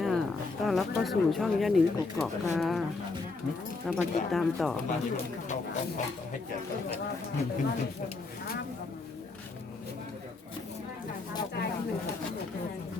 อ่าต้อนรับเข้าสู่ช่องย่าหนิงกกอกค่ะเรามาติดตามต่อค่ะ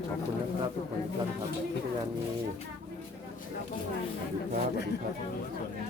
ขอบคุณนะครับทุกคนทุกท่านครับที่งานนี้ครับ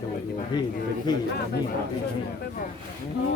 สวัสดีครับดูดูที่ดูที่นี่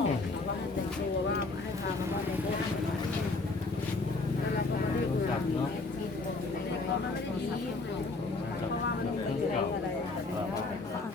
จับเนาะ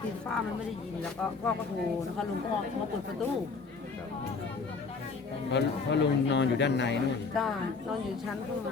ทีฟ้ามันไม่ได้ยินแล้วก็พ่อก็โทรนะคะลุงก็มาเปิดประตูเพราะเพราะลุงนอนอยู่ด้านในนู่นจ้านอนอยู่ชั้นข้างใน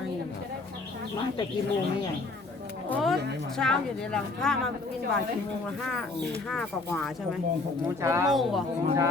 มาแต่กี่โมงเนี่ยโอ้เช้าอยู่ในหลังผ้ามากินบ่ายกี่โมงละห้าตีห้ากว่าใช่ไหมหกโมงเช้าหกโมงบ่เช้า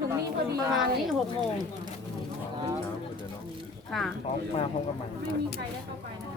ถึงนี่พอดีประมาณนี้หกโมงค่ะมาพร้อมกับมันมาค่ะ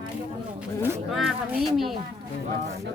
มีมี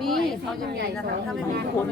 มีเขาจะมีนะคะถ้าไม่มีขน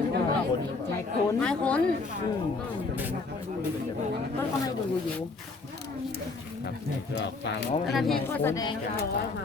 ไม่ขนไม่ขนก็ก็ให้ดูอยู่ ครับนี่ก็ฟังเจ้าหน้าที่ก็แสดงเรียบร้อยค่ะ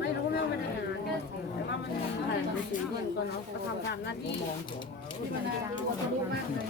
ไม่รู้ไม่ว่าเป็นอาหารแต่ว่ามันมีผ่านไปถึงเงินก็เนาะก็ทำตามหน้าที่ที่มันตัวทะลุมากเลย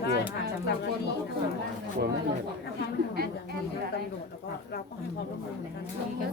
ใช่ค่ะสำหรับคนนี้นะคะสวยมากเลยมีตำรวจแล้วก็เราก็ให้ความร่วมมือในการช่วยเหลือ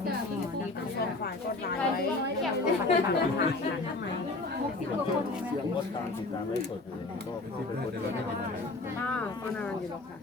ทั้งสองฝ่ายก็ถ่ายไว้ปฏิบัติถ่ายค่ะข้างในเสียงมดตามติดตามไลฟ์สดอยู่ก็ที่เป็นคนที่เราได้ยินนะครับค่ะก็นานอยู่อกค่ะ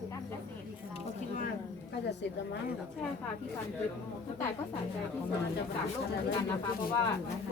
ก็คิดว่าก็จะเสร็จแล้วมั้งใช่ค่ะที่ฟันคลิปน้าต่ายก็สนใจที่จะจะฝากโลกเหมือนกันนะคะ เพราะว่า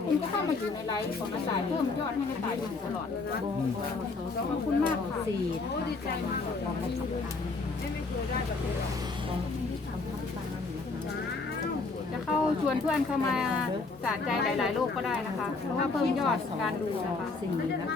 คุณก็เข้ามาอยู่ในไลฟ์ของน้าต่ายเพิ่มยอดให้น้าต่ายอยู่ตลอดขอบคุณมากค่ะสี่โอ้ดีใจมากจะเข้าชวนเพื่อนเข้ามาสะใจหลาย ๆโลกก็ได้นะคะ เพราะว่าเพิ่มยอดการดูนะคะสี่นะคะ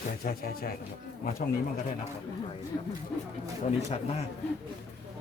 ใช่ใช่ใช่ใช่มาช่องนี้มันก็ได้นะครับตอนนี้ชัดมาก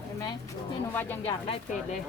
เห็นไหมพี่นวัดยังอยากได้เพจเลย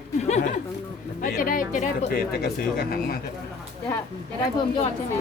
ว่าจะได้จะได้จะเปิดเพจจะกระสือกับหังมาเถอะจะจะได้เพิ่มยอดใช่ไหม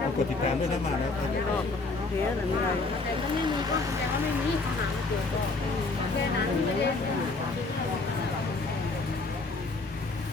เอากดติดตามด้วยถ้ามาแล้ว ครับเทอะไรไม่ไรแต่ก็ไม่มีก็แสดงว่าไม่มีปัญหาไม่เกิดก็แค่นั้นไม่ได้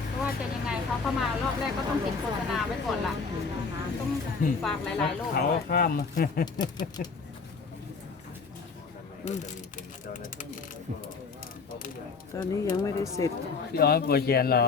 เพราะว่าจะยังไงเขาเข้ามารอบแรกก็ต้องติดโฆษณาไว้ก่อนล่ะต้องฝากหลายๆโลกเขาข้ามตอนนี้ยังไม่ได้เสร็จพี่ออสปวดแขนเหรอ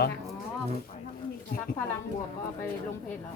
รับพลังบวกก็เอาไปลงเพจแล้ว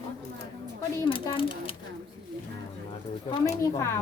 ก็ดีเหมือนกัน เพราะไม่มีข่าว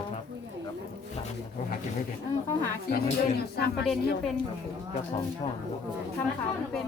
เขาหากินไม่เป็นเออเขาหากินเยอะทำประเด็นให้เป็นเจ้าของช่องทำข่าวให้เป็น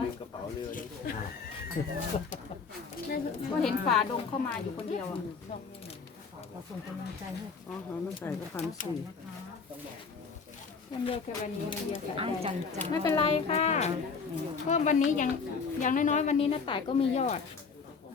ก็เห็นฝาดงเข้ามาอยู่คนเดียวอะอ๋อเขาไม่ใส่ก็พันสี่คนเดียวแค่วันนี้คนเดียวแค่ไม่เป็นไรค่ะก็วันนี้อย่างอย่างน้อยๆวันนี้น้าต่ายก็มียอด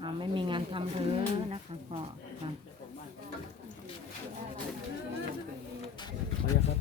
อ่าไม่มีงานทำเธอนะคะก็ค่ะ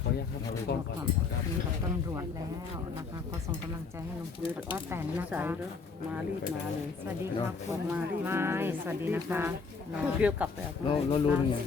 ขออนุญาตครับขออนุญาตครับคุยกับตำรวจแล้วนะคะก็ส่งกำลังใจให้ลุงพลกับป้าแตนนะใส่คะแล้วมารีบมาเลยสวัสดีครับคุณมาไม้สวัสดีนะคะเนาะเรียบกลับไปอาบเราเรารู้ได้ไง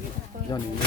ยอดนี้ไม่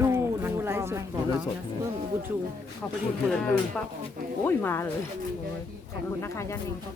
รู้ดูดูไลฟ์สดก่อนดูไลฟ์สด เพิ่มบุญชูเขาไปดูเปิดดูปั๊บโอ้ยมาเลย ขอบคุณนะคะย่านิงก็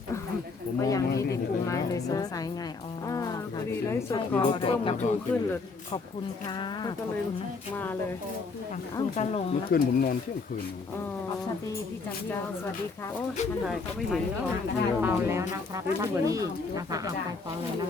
ก็ยังมีเด็กกลุ่มไม้เลยสงสัยไงอ๋ออ่าพค่ะอดีไลฟ์สดก่อนเพิ่มบุญชูขึ้นเลยขอบคุณค่ะก็เลยมาเลยค่ะคุณกันลงเมื่อนะคืนผมนอนเที่ยงคืนอ๋อออกสตรีพี่จันเจ้าสวัสดีครับโอ้ยถ่ายเขาไม่เห็นแล้วได้เปาแล้วนะครับท่านที่นะคะเอาไปฟังเลยนะ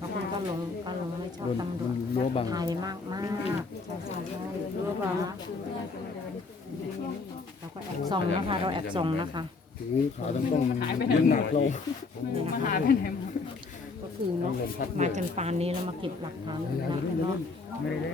ขอบคุณก็ลงก็ลงไม่ชอบตำรวจรั้วบังไทยมากมากๆใช่ใช่ใช่รั้วบังเราก็แอบส่องนะคะ เราแอบส่องนะคะถึงนี้ขาต้องต้องยืนหนักเรามาหาไปไหนมาก็คือเนาะมาจนปานนี้แล้วมาเก็บหลักฐานนะเนาะ ไม่ได้เ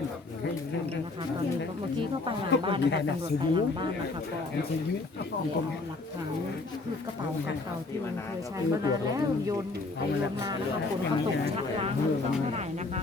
ล่นนะคะตอนนี้เมื่อกี้เข้าไปหลังบ้านนะคะตำรวจไปหลังบ้านนะคะก็เอาหลักฐานคือกระเป๋าของเก่าที่มันเคยใช้มานานแล้วโยนไปโยนมานะคะฝนก็ตกชักล้างไม่ได้นะคะ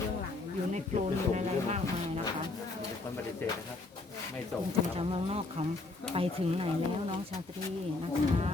อยู่ในโคลนอยู่ในอะไรมากมายนะคะคนปฏิเสธนะครับไม่ส่งคุณจำจำมองนอกเขาไปถึงไหนแล้วน้องชาตรีนะคะ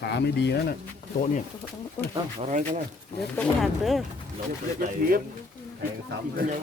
ขาไม่ดีแล้วน่ะโต๊ะเนี่ยอะไรกันล่ะเดี๋ยวต้องหักเด้อจะถียบแทงซ้ำกันยัง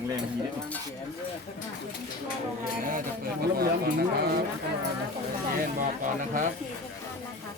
นเหลืองๆนะครับเย็นบอกก่อนนะครับ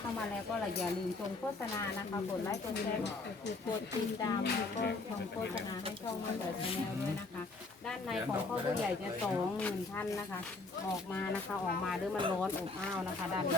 เข้ามาแล้วก็อย่าลืมชมโฆษณานะคะกดไลค์กดแชร์กดติดตามแล้วก็ชมโฆษณาให้ช่องมันเดอร์ชาแนลด้วยนะคะ ด้านในของพ่อผู้ใหญ่จะสองหมื่นท่านนะคะ ออกมานะคะออกมาด้วยมันร้อนอบอ้าวนะคะ ด้านใน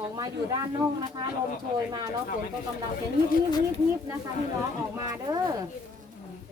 ออกมาอยู่ด้านนอกนะคะลมโชยมาเนาะฝนก็กำลังจะฮิบฮิบฮิบฮินะคะพี่น้องออกมาเด้อ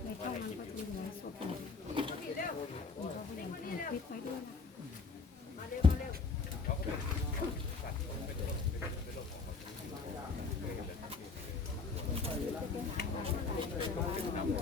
ในช่องมันก็จะมีไลฟ์สดอยู่พ่อผู้ใหญ่ถ่ายคลิปไว้ด้วยนะ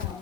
คะ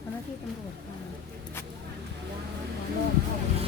เจ้าหน้าที่ตำรวจค่ะ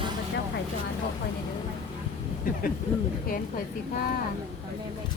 ว่าพระเจ้าไข่จานคอยในเด้อไหมเห็นเคยสิค่ะ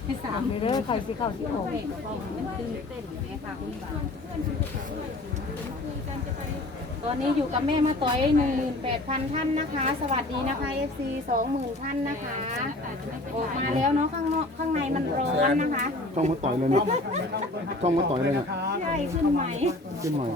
ที่สามเด้อไข่สิเข่าที่หกมันตื่นเต้นไหมคะคุณบ่าว ตอนนี้อยู่กับแม่มาต่อยหนึ่งหมื่นแปดพันท่านนะคะ สวัสดีนะคะ FC สองหมื่นท่านนะคะ ออกมาแล้วเนาะข้างนอกข้างในมันร้อนนะคะต้องมาต่อยเลยเนี่ยต้องมาต่อยเลยเนี่ย ใช่ขึ้นไหม ขึ้นมา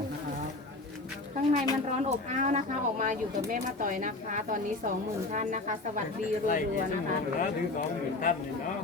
ข้างในมันร้อนอบอ้าวนะคะ ออกมาอยู่กับแม่มาต่อยนะคะ ตอนนี้สองหมื่นท่านนะคะ สวัสดีรัวๆนะคะถึงสองหมื่นท่านนี่เนาะ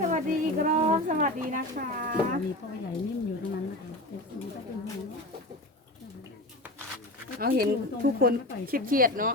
สวัสดีอีกรอบสวัสดีนะคะ มีพ่อใหญ่นิ่มอยู่ตรงนั้นนะคะเอาเห็นทุกคนเครียดๆเนาะ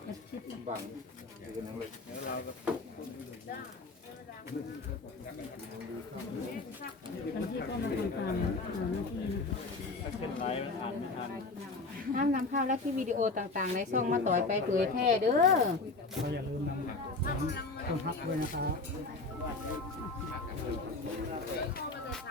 ห้ามนำภาพและคลิปวิดีโอต่างๆ ในช่องมาต่อยไปเผยแพร่เด้อก็อย่าลืมนำต้นพักด้วยนะครับ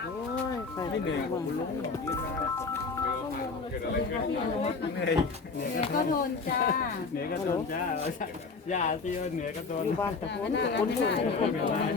โอ้ยใครเป็นห่วงเหนื่อย โทนจ้าเหนื่อยก็โดนจ้าย่าที่ว่าเหนื่อยก็โดนอยู่บ้านตะพุนตะพุนเพิ่มอยู่คนเพิ่ม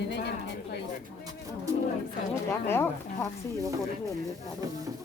จักแล้วพักสี่มาคนเพิ่มอยู่ครับ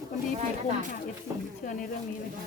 คนดีผีคุ้มค่ะ FC เชื่อในเรื่องนี้เลยค่ะ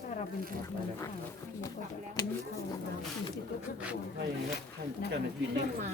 ถ้าเราเป็นคนดีค่ะเราก็จะแล้วนี่เขาสี่สิบก็คือให้ให้นะเจ้าคะหน้าที่ต้นไม้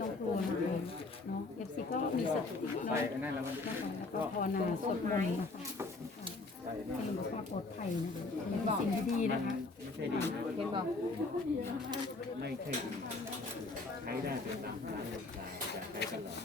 ต้องกลัวนะคะเนาะ FC ก็มีสติไปเนาะนั่นแล้วมันนะคะแล้วก็ภาวนาสวดมนต์นะคะ ให้มีความปลอดภัยนะคะเป็นสิ่งที่ดีนะคะ ไม่ใช่ดีเห็นบอกไม่ใช่ดีใช้ได้เป็นตามสถานการณ์จะใช้ตลอด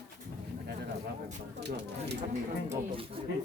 ใช้ตลอดว่าเป็นช่วงที่มีก็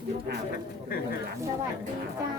อยู่ทางหลังสวัสดีจ้า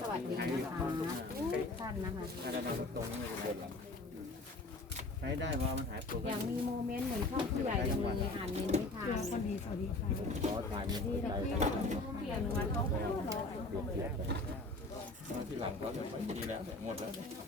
สวัสดีนะคะทุกท่านนะคะถ้าเราตรงไม่เป็นไรใช้ได้เพราะมันหายปวดอย่างมีโมเมนต์เหมือนช่องผู้ใหญ่ยังมีอ่านเมนไม่ทันคนดีสวัสดีค่ะขอถ่ายที่เราเปลี่ยนวันเขาเราที่หลัง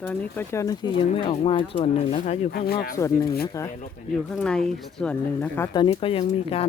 ตอนนี้ก็เจ้าหน้าที่ยังไม่ออกมาส่วนหนึ่งนะคะ อยู่ข้างนอกส่วนหนึ่งนะคะ อยู่ข้างในส่วนหนึ่งนะคะ ตอนนี้ก็ยังมีการ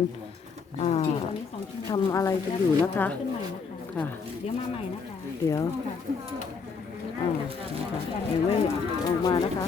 อ่าตอนนี้สองชั่วโมงทำอะไรกันอยู่นะคะ ขึ้นใหม่นะคะ ค่ะ เดี๋ยวมาใหม่นะคะ เดี๋ยวอ่านะคะยังไม่ออกมานะคะ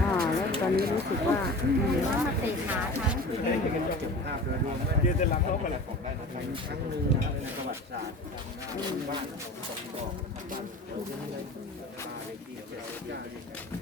อ่า แล้วตอ นี้รู้สึกว่าอืมว่ามาเตะขาทั้งคืนยืนจะหลังเขาไปแหละของได้ครั้งหนึ่งนะในประวัติศาสตร์บ้านอ๋ออ๋อเ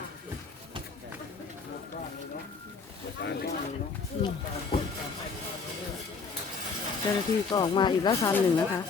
เจ้าหน้าที่ก็ออกมาอีกแล้วคันหนึ่งนะคะ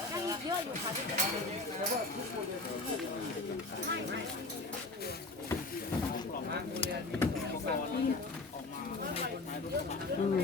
อืม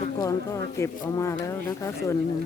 อุปกรณ์ก็เก็บออกมาแล้วนะคะ ส่วนหนึ่ง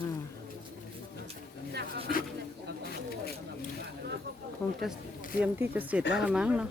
อ่างจะเตรียมที่จะเสร็จแล้วมั้งเนาะ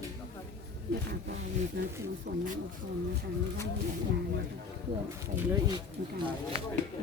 ก็อาจจะมีการถึงส่วนนั้นอีกส่วนนะคะไม่ได้มีออกมานะคะเพื่อใส่เลยอีกในการ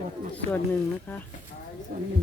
ลดนะคะส่วนหนึ่งนะคะ ส่วนหนึ่ง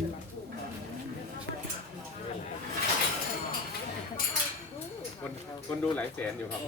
คนคนดูหลายแสนอยู่ครับ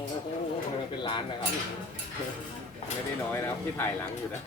เป็นล้านนะครับ ไม่ได้น้อยนะครับที่ถ่ายหลังอยู่นะ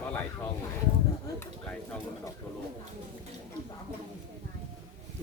ก็หลายช่องหลายช่องมันออกทั่วโลก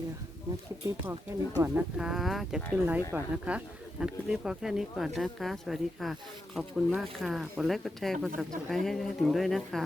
เดี๋ยวงั้นคลิปนี้พอแค่นี้ก่อนนะคะ จะขึ้นไลฟ์ก่อนนะคะอันคลิปนี้พอแค่นี้ก่อนนะคะ สวัสดีค่ะ ขอบคุณมากค่ะ กดไลค์ กดแชร์ กด subscribe ให้ให้ถึงด้วยนะคะ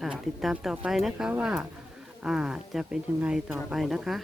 ค่ะ ติดตามต่อไปนะคะว่า อ่า จะเป็นยังไงต่อไปนะคะ